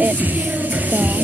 เอ็ดสอง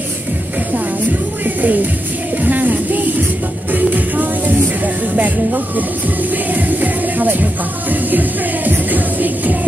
สามสิบสี่สิบห้าอีกแบบหนึ่งก็คือเอาแบบนี้ก่อน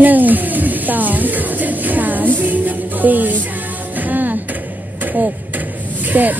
หนึ่งสองสามสี่ห้าหกเจ็ด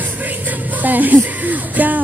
แปดเก้า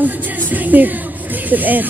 สิบสิบเอ็ด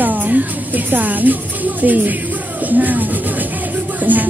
สองสิบสามสี่สิบห้าสิบห้า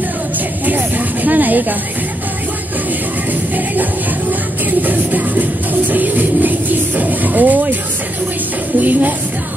ท่าไหนอีกอะ ยแล้ว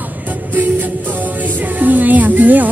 ยังไงอะนี่เหรอ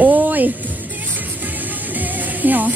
โอ้ย นี่เหรอ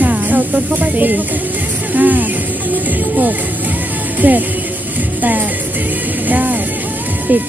สามเอาต้นเข้าไปสี่ห้าหกเจ็ดแปดเก้าสิบ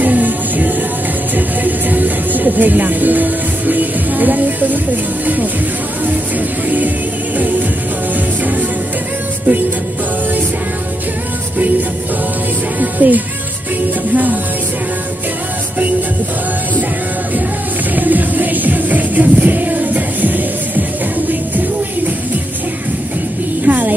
อืมคือเพลง ดังไม่ได้ตึ้งตึ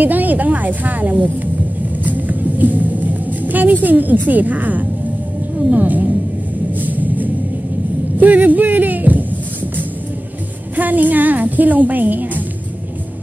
มีตั้งอีกตั้งหลายท่าเนี่ยมุกแค่พี่ชิงอีกสี่ท่าข้างไหนบรีดีบรีดีท่านี้ไงที่ลงไปอย่างงี้ไง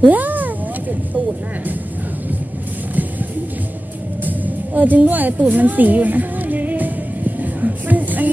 ว้าอ๋อจุดตูดน่ะเออจริงด้วยตูดมันสีอยู่นะ มันไอ้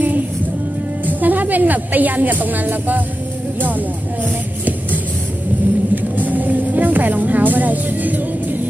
แล้วถ้าเป็นแบบไปยันกับตรงนั้นแล้วก็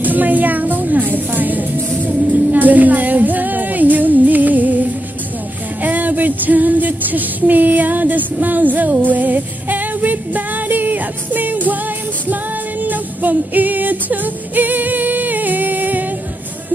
ทำไมยางต้องหายไปล่ะยาง Whenever you need Every time you touch me I just miles away Everybody asks me why I'm smiling up from ear to ear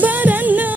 But I know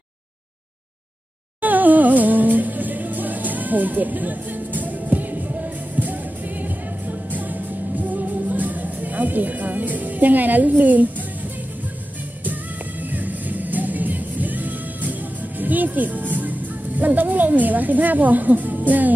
โหเจ็บเนี่ยเอากี่ครั้งยังไงนะลูกลืม ยี่สิบมันต้องลงอย่างนี้ป่ะสิบห้าพอหนึ่ง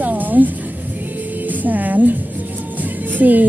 สองสามสี่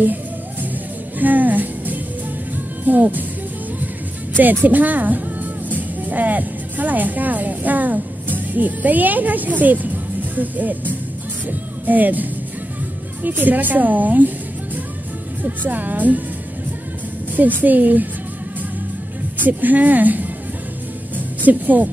ห้าหกเจ็ดสิบห้าแปดเท่าไหร่อะเก้าแล้วเก้าสิบแต่แย่ถ้าสิบสิบเอ็ดเอ็ดยี่สิบสิบแล้วกัสนองสิบสามสิบสี่สิบห้า สิบหก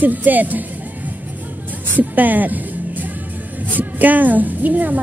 สิบเจ็ดสิบแปดสิบเก้ายี่สิบห้าไหม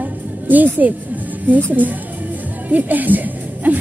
ยี่สิบยี่สิบยี่สิบเอ็ดอะไร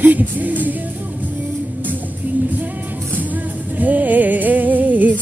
Hey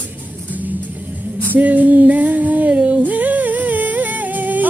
tonight away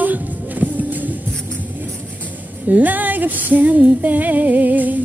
like a champagne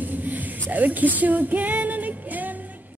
I will kiss you again